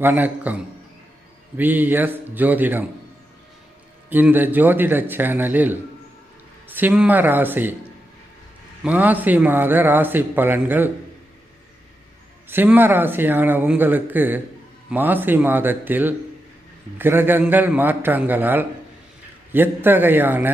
வணக்கம். விஎஸ் ஜோதிடம். இந்த ஜோதிட சேனலில் சிம்ம ராசி மாசி மாத ராசி பலன்கள். சிம்ம ராசியான உங்களுக்கு மாசி மாதத்தில் கிரகங்கள் மாற்றங்களால் எத்தகையான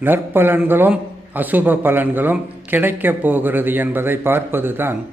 நற்பலன்களும் அசுப பலன்களும் கிடைக்கப் போகிறது என்பதை பார்ப்பதுதான்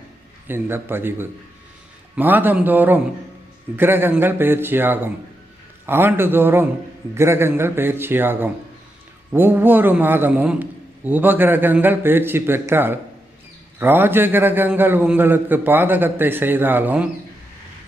இந்த பதிவு. மாதந்தோறும் கிரகங்கள் பயிற்சியாகும். ஆண்டுதோறும் கிரகங்கள் பயிற்சியாகும். ஒவ்வொரு மாதமும் உபகிரகங்கள் பயிற்சி பெற்றால் ராஜகிரகங்கள் உங்களுக்கு பாதகத்தை செய்தாலும்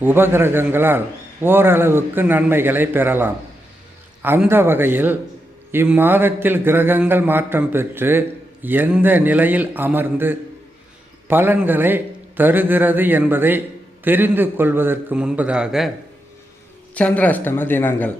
உபகிரகங்களால் ஓரளவுக்கு நன்மைகளை பெறலாம். அந்த வகையில் இம்மாதத்தில் கிரகங்கள் மாற்றம் பெற்று எந்த நிலையில் அமர்ந்து பலன்களை தருகிறது என்பதை தெரிந்து கொள்வதற்கு முன்பதாக சந்திராஷ்டம தினங்கள்.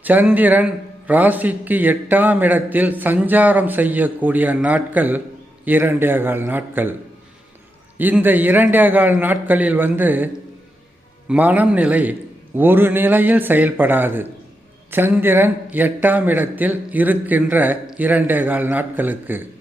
சந்திரன் ராசிக்கு எட்டாம் இடத்தில் சஞ்சாரம் செய்யக்கூடிய நாட்கள் இரண்டேகால் நாட்கள். இந்த இரண்டேகால் நாட்களில் வந்து மனம் நிலை ஒரு நிலையில் செயல்படாது. சந்திரன் எட்டாம் இடத்தில் இருக்கின்ற இரண்டேகால் நாட்களுக்கு.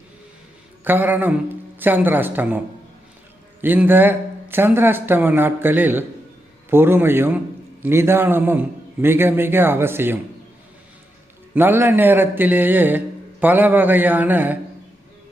காரணம் சந்திராஷ்டமம். இந்த சந்திராஷ்டம நாட்களில் பொறுமையும் நிதானமும் மிக மிக அவசியம். நல்ல நேரத்திலேயே பல வகையான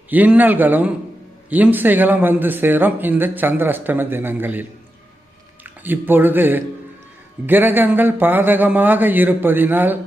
இன்னல்களும் இம்சைகளும் வந்து சேரும் இந்த சந்திராஷ்டம தினங்களில். இப்பொழுது கிரகங்கள் பாதகமாக இருப்பதினால்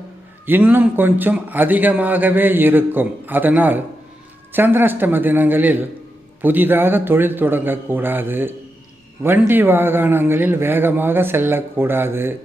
இன்னும் கொஞ்சம் அதிகமாகவே இருக்கும். அதனால் சந்திராஷ்டம தினங்களில் புதிதாக தொழில் தொடங்கக்கூடாது. வண்டி வாகனங்களில் வேகமாக செல்லக்கூடாது.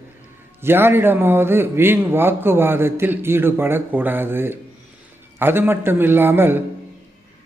யாரிடமாவது வீண் வாக்குவாதத்தில் ஈடுபடக்கூடாது. அது மட்டும் இல்லாமல்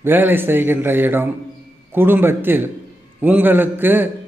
வேலை செய்கின்ற இடம் குடும்பத்தில் உங்களுக்கு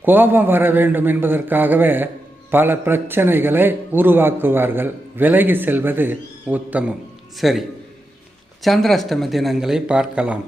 கோபம் வர வேண்டும் என்பதற்காகவே பல பிரச்சனைகளை உருவாக்குவார்கள். விலகி செல்வது உத்தமம். சரி சந்திராஷ்டம தினங்களை பார்க்கலாம்.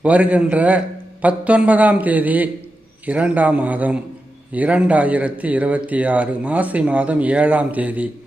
வருகின்ற பத்தொன்பதாம் தேதி இரண்டாம் மாதம் இரண்டாயிரத்தி இருபத்தி ஆறு மாசி மாதம் ஏழாம் தேதி.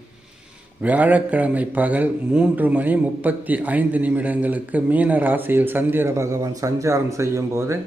வியாழக்கிழமை பகல் மூன்று மணி முப்பத்தி ஐந்து நிமிடங்களுக்கு மீன ராசியில் சந்திர பகவான் சஞ்சாரம் செய்யும் போது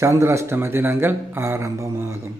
சந்திராஷ்டம தினங்கள் ஆரம்பமாகும்.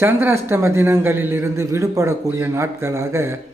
சந்திராஷ்டம தினங்களில் இருந்து விடுபடக்கூடிய நாட்களாக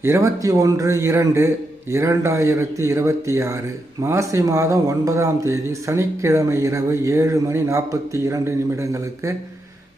இருபத்தி ஒன்று இரண்டு இரண்டாயிரத்தி இருபத்தி ஆறு மாசி மாதம் ஒன்பதாம் தேதி சனிக்கிழமை இரவு ஏழு மணி நாற்பத்தி இரண்டு நிமிடங்களுக்கு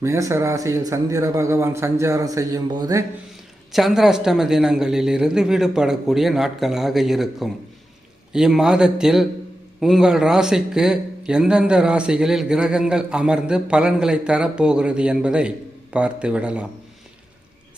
மேசராசியில் சந்திர பகவான் சஞ்சாரம் செய்யும் போது சந்திராஷ்டம தினங்களிலிருந்து விடுபடக்கூடிய நாட்களாக இருக்கும். இம்மாதத்தில் உங்கள் ராசிக்கு எந்தெந்த ராசிகளில் கிரகங்கள் அமர்ந்து பலன்களை தரப்போகிறது என்பதை பார்த்து விடலாம்.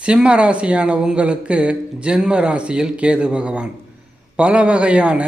சிம்ம ராசியான உங்களுக்கு ஜென்ம ராசியில் கேது பகவான் பல வகையான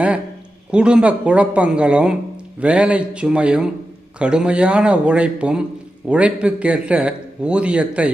குடும்ப குழப்பங்களும் வேலை சுமையும் கடுமையான உழைப்பும் உழைப்புக்கேற்ற ஊதியத்தை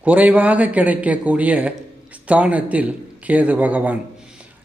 குறைவாக கிடைக்கக்கூடிய ஸ்தானத்தில் கேது பகவான்.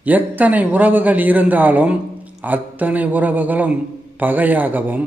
எத்தனை உறவுகள் இருந்தாலும் அத்தனை உறவுகளும் பகையாகவும்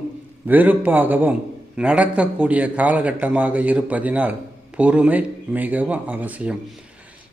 வெறுப்பாகவும் நடக்கக்கூடிய காலகட்டமாக இருப்பதினால் பொறுமை மிகவும் அவசியம்.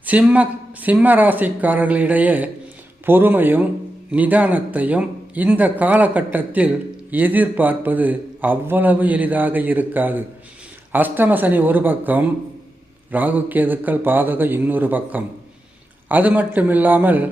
சிம்ம சிம்ம ராசிக்காரர்களிடையே பொறுமையும் நிதானத்தையும் இந்த காலகட்டத்தில் எதிர்பார்ப்பது அவ்வளவு எளிதாக இருக்காது. அஷ்டமசனி ஒரு பக்கம் ராகுகேதுக்கள் பாதகம் இன்னொரு பக்கம். அது மட்டுமில்லாமல்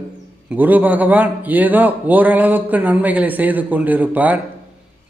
குரு பகவான் ஏதோ ஓரளவுக்கு நன்மைகளை செய்து கொண்டிருப்பார்.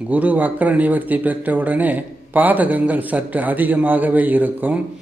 குரு வக்ர நிவர்த்தி பெற்றவுடனே பாதகங்கள் சற்று அதிகமாகவே இருக்கும்.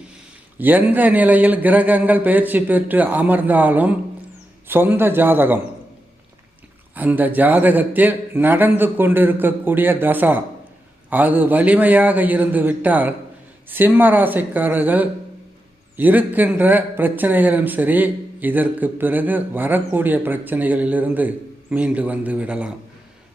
எந்த நிலையில் கிரகங்கள் பயிற்சி பெற்று அமர்ந்தாலும் சொந்த ஜாதகம். அந்த ஜாதகத்தில் நடந்து கொண்டிருக்கக்கூடிய தசா அது வலிமையாக இருந்து விட்டால் சிம்ம ராசிக்காரர்கள் இருக்கின்ற பிரச்சனைகளும் சரி இதற்கு பிறகு வரக்கூடிய பிரச்சனைகளிலிருந்து மீண்டு வந்து விடலாம்.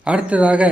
அடுத்ததாக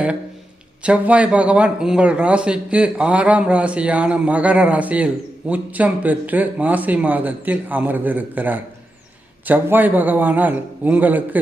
செவ்வாய் பகவான் உங்கள் ராசிக்கு ஆறாம் ராசியான மகர ராசியில் உச்சம் பெற்று மாசி மாதத்தில் அமர்ந்திருக்கிறார். செவ்வாய் பகவானால் உங்களுக்கு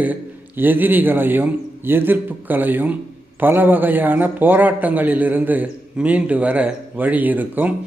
எதிரிகளையும் எதிர்ப்புகளையும் பல வகையான போராட்டங்களிலிருந்து மீண்டு வர வழி இருக்கும்.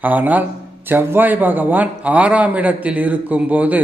ஆனால் செவ்வாய் பகவான் ஆறாம் இடத்தில் இருக்கும்போது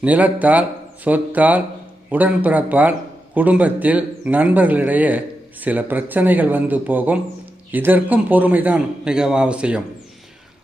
நிலத்தால் சொத்தால் உடன்பிறப்பால் குடும்பத்தில் நண்பர்களிடையே சில பிரச்சனைகள் வந்து போகும். இதற்கும் பொறுமைதான் மிக அவசியம்.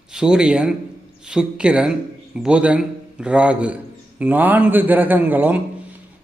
சூரியன் சுக்கிரன் புதன் ராகு. நான்கு கிரகங்களும்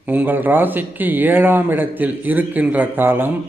உங்கள் ராசிக்கு ஏழாம் இடத்தில் இருக்கின்ற காலம்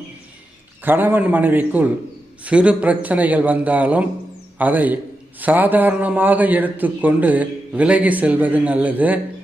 கணவன் மனைவிக்குள் சிறு பிரச்சனைகள் வந்தாலும் அதை சாதாரணமாக எடுத்துக்கொண்டு விலகி செல்வது நல்லது.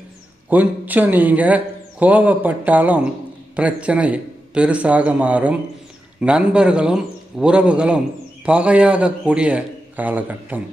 கொஞ்சம் நீங்கள் கோபப்பட்டாலும் பிரச்சனை பெருசாக மாறும். நண்பர்களும் உறவுகளும் பகையாகக்கூடிய காலகட்டம்.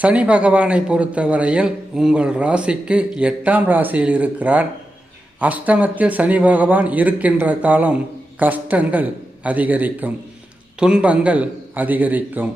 சனி பகவானை பொறுத்தவரையில் உங்கள் ராசிக்கு எட்டாம் ராசியில் இருக்கிறார். அஷ்டமத்தில் சனி பகவான் இருக்கின்ற காலம் கஷ்டங்கள் அதிகரிக்கும் துன்பங்கள் அதிகரிக்கும்.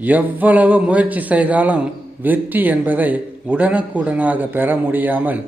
எவ்வளவு முயற்சி செய்தாலும் வெற்றி என்பதை உடனுக்குடனாக பெற முடியாமல்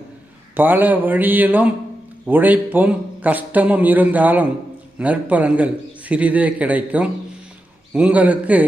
பல வழியிலும் உழைப்பும் கஷ்டமும் இருந்தாலும் நற்பலன்கள் சிறிதே கிடைக்கும். உங்களுக்கு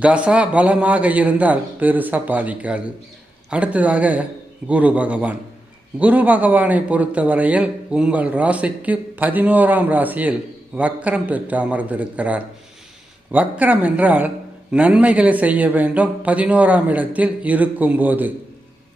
தசா பலமாக இருந்தால் பெருசாக பாதிக்காது. அடுத்ததாக குரு பகவான். குரு பகவானை பொறுத்தவரையில் உங்கள் ராசிக்கு பதினோராம் ராசியில் வக்கரம் பெற்று அமர்ந்திருக்கிறார். வக்கரம் என்றால் நன்மைகளை செய்ய வேண்டும் பதினோராம் இடத்தில் இருக்கும்போது.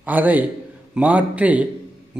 அதை மாற்றி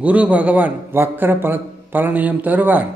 குரு பகவான் வக்கர பல பலனையும் தருவார்.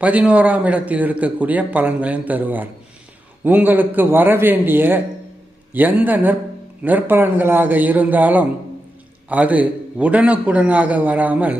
பதினோராம் இடத்தில் இருக்கக்கூடிய பலன்களையும் தருவார். உங்களுக்கு வரவேண்டிய எந்த நற் நற்பலன்களாக இருந்தாலும் அது உடனுக்குடனாக வராமல்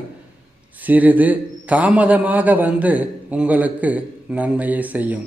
சிறிது தாமதமாக வந்து உங்களுக்கு நன்மையை செய்யும்.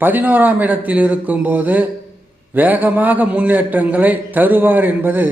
பதினோராம் இடத்தில் இருக்கும்போது வேகமாக முன்னேற்றங்களை தருவார் என்பது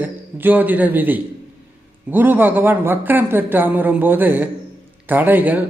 ஜோதிட விதி. குரு பகவான் வக்கரம் பெற்று அமரும்போது தடைகள்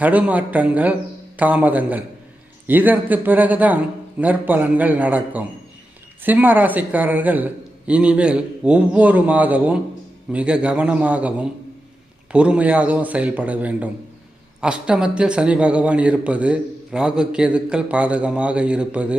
தடுமாற்றங்கள் தாமதங்கள். இதற்கு பிறகுதான் நற்பலன்கள் நடக்கும். சிம்ம ராசிக்காரர்கள் இனிமேல் ஒவ்வொரு மாதமும் மிக கவனமாகவும் பொறுமையாகவும் செயல்பட வேண்டும். அஷ்டமத்தில் சனி பகவான் இருப்பது ராகு கேதுக்கள் பாதகமாக இருப்பது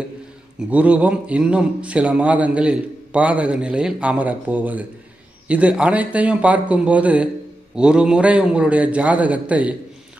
குருவும் இன்னும் சில மாதங்களில் பாதக நிலையில் அமரப்போவது. இது அனைத்தையும் பார்க்கும்போது ஒரு முறை உங்களுடைய ஜாதகத்தை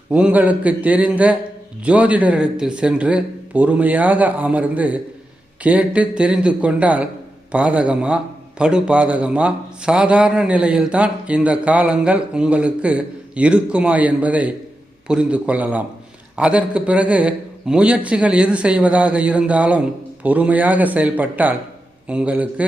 உங்களுக்கு தெரிந்த ஜோதிடரிடத்தில் சென்று பொறுமையாக அமர்ந்து கேட்டு தெரிந்து கொண்டால் பாதகமா படு பாதகமா சாதாரண நிலையில்தான் இந்த காலங்கள் உங்களுக்கு இருக்குமா என்பதை புரிந்து கொள்ளலாம். அதற்கு பிறகு முயற்சிகள் எது செய்வதாக இருந்தாலும் பொறுமையாக செயல்பட்டால் உங்களுக்கு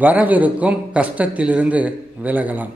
வரவிருக்கும் கஷ்டத்திலிருந்து விலகலாம்.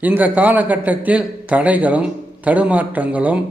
இந்த காலகட்டத்தில் தடைகளும் தடுமாற்றங்களும்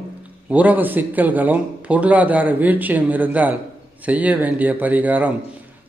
உறவு சிக்கல்களும் பொருளாதார வீழ்ச்சியும் இருந்தால் செய்ய வேண்டிய பரிகாரம்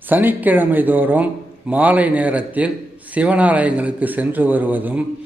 சனிக்கிழமை தோறும் மாலை நேரத்தில் சிவனாலயங்களுக்கு சென்று வருவதும்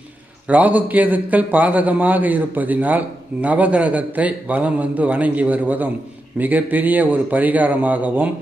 ராகுகேதுக்கள் பாதகமாக இருப்பதினால் நவகிரகத்தை வலம் வந்து வணங்கி வருவதும் மிகப்பெரிய ஒரு பரிகாரமாகவும்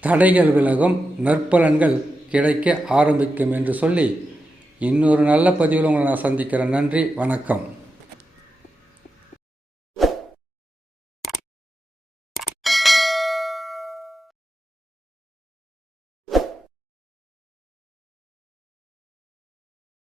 தடைகள் விலகும் நற்பலன்கள் கிடைக்க ஆரம்பிக்கும் என்று சொல்லி இன்னொரு நல்ல பதிவில் உங்களை நான் சந்திக்கிறேன். நன்றி வணக்கம்.